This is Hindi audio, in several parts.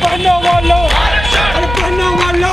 पढ़ने वालों। पढ़ने वालों।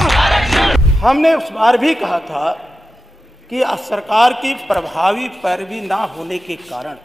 हमने उस बार भी कहा था कि सरकार की प्रभावी पैरवी ना होने के कारण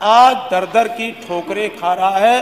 आज दर दर की ठोकरें खा रहा है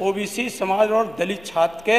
ओबीसी समाज और दलित छात्र के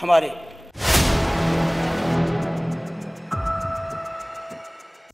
हमारे।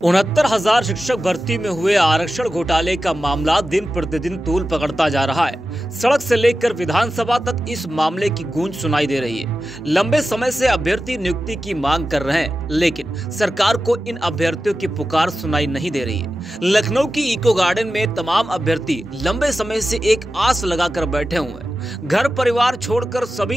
उनहत्तर हज़ार शिक्षक भर्ती में हुए आरक्षण घोटाले का मामला दिन प्रतिदिन तूल पकड़ता जा रहा है। सड़क से लेकर विधानसभा तक इस मामले की गूंज सुनाई दे रही है। लंबे समय से अभ्यर्थी नियुक्ति की मांग कर रहे हैं, लेकिन सरकार को इन अभ्यर्थियों की पुकार सुनाई नहीं दे रही है। लखनऊ की इको गार्डन में तमाम अभ्यर्थी लंबे समय से एक आस लगाकर बैठे हुए हैं। घर परिवार छोड़कर सभी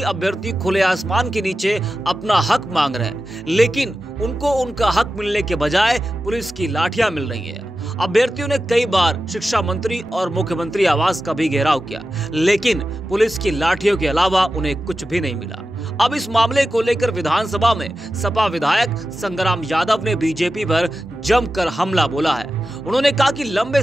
अभ्यर्थी खुले आसमान के नीचे अपना हक मांग रहे हैं। लेकिन उनको उनका हक मिलने के बजाय पुलिस की लाठियाँ मिल रही हैं। अभ्यर्थियों ने कई बार शिक्षा मंत्री और मुख्यमंत्री आवास का भी घेराव किया, लेकिन पुलिस की लाठियों के अलावा उन्हें कुछ भी नहीं मिला। अब इस मामले को लेकर विधानसभा में सपा विधायक संग्राम यादव ने बीजेपी पर जमकर हमला बोला है। उन्होंने कहा कि लंबे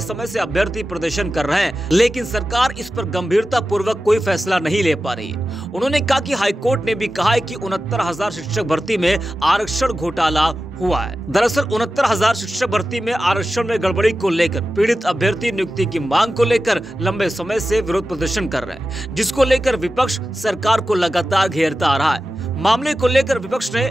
समय से अभ्यर्थी प्रदर्शन कर रहे हैं, लेकिन सरकार इस पर गंभीरता पूर्वक कोई फैसला नहीं ले पा रही। उन्होंने कहा कि हाईकोर्ट ने भी कहा है कि उनहत्तर हज़ार शिक्षक भर्ती में आरक्षण घोटाला हुआ है। दरअसल, उनहत्तर हज़ार शिक्षक भर्ती में आरक्षण में गड़बड़ी को लेकर, पीड़ित अभ्यर्थी नियुक्ति की मांग को लेकर लंबे समय से विरोध प्रदर्शन कर रहे हैं, जिसको लेकर विपक्ष सरकार को लगातार घेरता आ रहा है। मामले को लेकर विपक्ष ने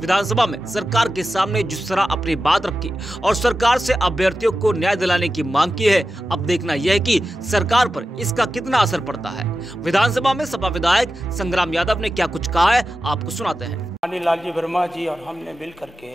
विधानसभा में सरकार के सामने जिस तरह अपनी बात रखी और सरकार से अभ्यर्थियों को न्याय दिलाने की मांग की है, अब देखना यह कि सरकार पर इसका कितना असर पड़ता है। विधानसभा में सपा विधायक संग्राम यादव ने क्या कुछ कहा है, आपको सुनाते हैं। लालजी वर्मा जी और हमने मिल करके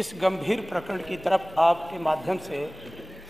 इस गंभीर प्रकरण की तरफ़ आपके माध्यम से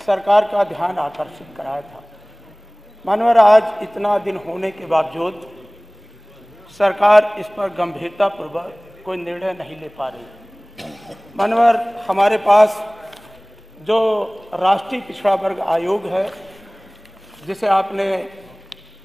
सरकार का ध्यान आकर्षित कराया था। मानवर आज इतना दिन होने के बावजूद सरकार इस पर गंभीरतापूर्वक कोई निर्णय नहीं ले पा रही। मनवर, हमारे पास जो राष्ट्रीय पिछड़ा वर्ग आयोग है, जिसे आपने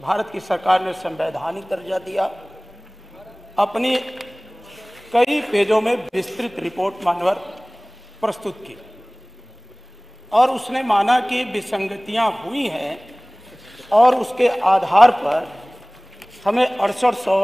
भारत की सरकार ने संवैधानिक दर्जा दिया, अपनी कई पेजों में विस्तृत रिपोर्ट मानवर प्रस्तुत की। और उसने माना कि विसंगतियाँ हुई हैं और उसके आधार पर हमें अड़सठ सौ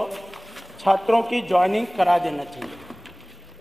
छात्रों की ज्वाइनिंग करा देना चाहिए।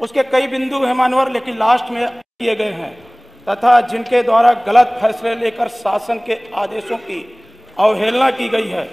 उसके कई बिंदु हैं मानवर, लेकिन लास्ट में किए गए हैं, तथा जिनके द्वारा गलत फैसले लेकर शासन के आदेशों की अवहेलना की गई है,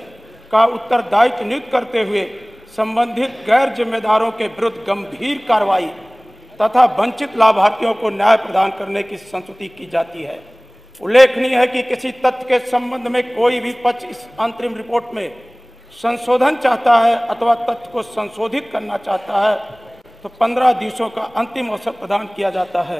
का उत्तरदायित्व नियुक्त करते हुए संबंधित गैर जिम्मेदारों के विरुद्ध गंभीर कार्रवाई तथा वंचित लाभार्थियों को न्याय प्रदान करने की संस्तुति की जाती है। उल्लेखनीय है कि किसी तथ्य के संबंध में कोई भी पक्ष इस अंतरिम रिपोर्ट में संशोधन चाहता है अथवा तथ्य को संशोधित करना चाहता है तो पंद्रह दिवसों का अंतिम अवसर प्रदान किया जाता है।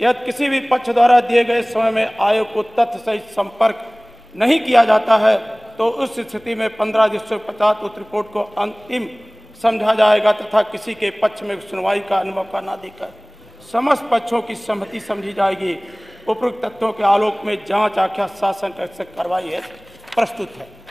यदि किसी भी पक्ष द्वारा दिए गए समय में आयोग को तथ्य सहित संपर्क नहीं किया जाता है तो उस स्थिति में पंद्रह दिवसों पचास उस रिपोर्ट को अंतिम समझा जाएगा तथा किसी के पक्ष में सुनवाई का अनुभव का ना देकर समस्त पक्षों की सहमति समझी जाएगी। उपयुक्त तथ्यों के आलोक में जाँच, आख्या, शासन का कार्रवाई है, प्रस्तुत है।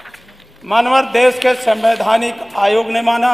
मानवर देश के संवैधानिक आयोग ने माना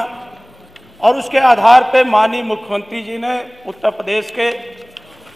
और उसके आधार पर माननीय मुख्यमंत्री जी ने, उत्तर प्रदेश के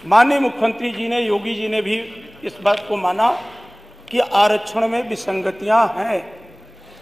माननीय मुख्यमंत्री जी ने, योगी जी ने भी इस बात को माना कि आरक्षण में विसंगतियाँ हैं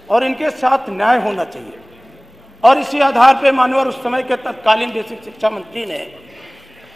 और इनके साथ न्याय होना चाहिए। और इसी आधार पर मानवर उस समय के तत्कालीन बेसिक शिक्षा मंत्री ने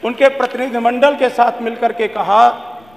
उनके प्रतिनिधिमंडल के साथ मिलकर के कहा,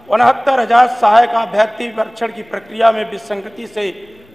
उनहत्तर हज़ार सहायक अभ्यर्थी परीक्षण की प्रक्रिया में विसंगति से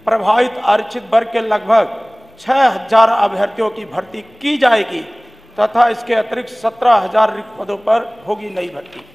प्रभावित आरक्षित वर्ग के लगभग छः हज़ार अभ्यर्थियों की भर्ती की जाएगी, तथा इसके अतिरिक्त सत्रह हज़ार रिक्त पदों पर होगी नई भर्ती।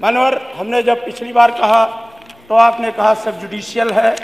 मनोहर, हमने जब पिछली बार कहा तो आपने कहा सब जुडिशियल है।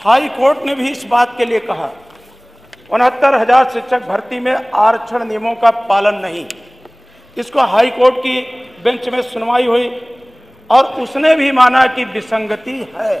हाई कोर्ट ने भी इस बात के लिए कहा, उनहत्तर हज़ार शिक्षक भर्ती में आरक्षण नियमों का पालन नहीं। इसको हाई कोर्ट की बेंच में सुनवाई हुई, और उसने भी माना कि विसंगति है।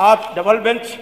आप डबल बेंच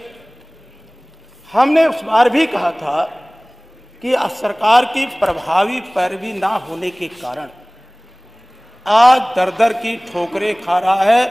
हमने उस बार भी कहा था कि सरकार की प्रभावी पैरवी ना होने के कारण आज दर दर की ठोकरें खा रहा है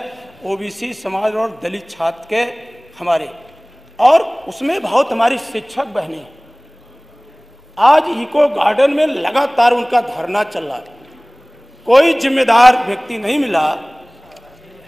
ओबीसी समाज और दलित छात्र के हमारे। और उसमें बहुत हमारी शिक्षक बहनें। आज इको गार्डन में लगातार उनका धरना चल रहा है। कोई जिम्मेदार व्यक्ति नहीं मिला,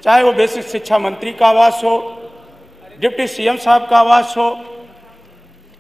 चाहे वो बेसिक शिक्षा मंत्री का आवास हो, डिप्टी सीएम साहब का आवास हो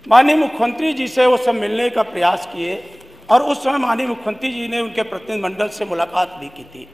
माननीय मुख्यमंत्री जी से वो सब मिलने का प्रयास किए और उस समय माननीय मुख्यमंत्री जी ने उनके प्रतिनिधिमंडल से मुलाकात भी की थी।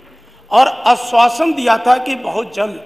और आश्वासन दिया था कि बहुत जल्द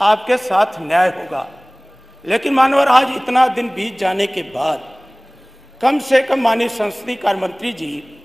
आपके साथ न्याय होगा। लेकिन मानवर, आज इतना दिन बीत जाने के बाद कम से कम माननीय संसदीय कार्य मंत्री जी,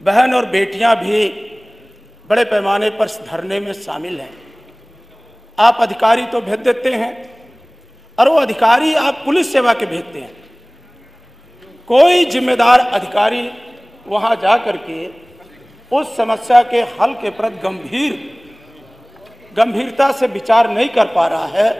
बहन और बेटियाँ भी बड़े पैमाने पर धरने में शामिल हैं। आप अधिकारी तो भेज देते हैं। और वो अधिकारी आप पुलिस सेवा के भेजते हैं। कोई जिम्मेदार अधिकारी वहाँ जा करके उस समस्या के हल के प्रति गंभीर, गंभीरता से विचार नहीं कर पा रहा है,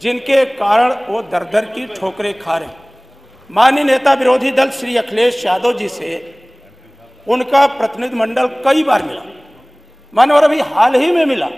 जिनके कारण वो दर दर की ठोकरें खा रहे माननीय नेता विरोधी दल श्री अखिलेश यादव जी से उनका प्रतिनिधिमंडल कई बार मिला। मानवर अभी हाल ही में मिला।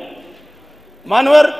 मानवर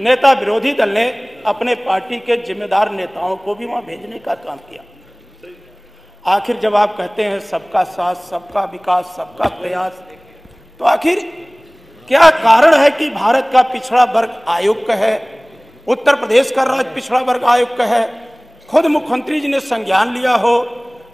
नेता विरोधी दल ने अपने पार्टी के जिम्मेदार नेताओं को भी वहाँ भेजने का काम किया। आखिर जब आप कहते हैं सबका साथ, सबका विकास, सबका प्रयास तो आखिर क्या कारण है कि भारत का पिछड़ा वर्ग आयुक्त है? उत्तर प्रदेश का राज्य पिछड़ा वर्ग आयुक्त है। खुद मुख्यमंत्री जी ने संज्ञान लिया हो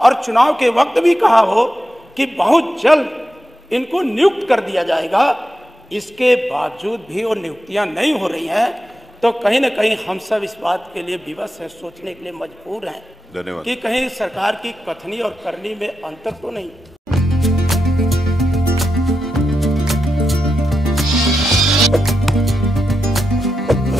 और चुनाव के वक्त भी कहा हो कि बहुत जल्द इनको नियुक्त कर दिया जाएगा। इसके बावजूद भी वो नियुक्तियाँ नहीं हो रही हैं। तो कहीं ना कहीं हम सब इस बात के लिए विवश हैं सोचने के लिए मजबूर हैं धन्यवाद। कि कहीं सरकार की कथनी और करनी में अंतर तो नहीं।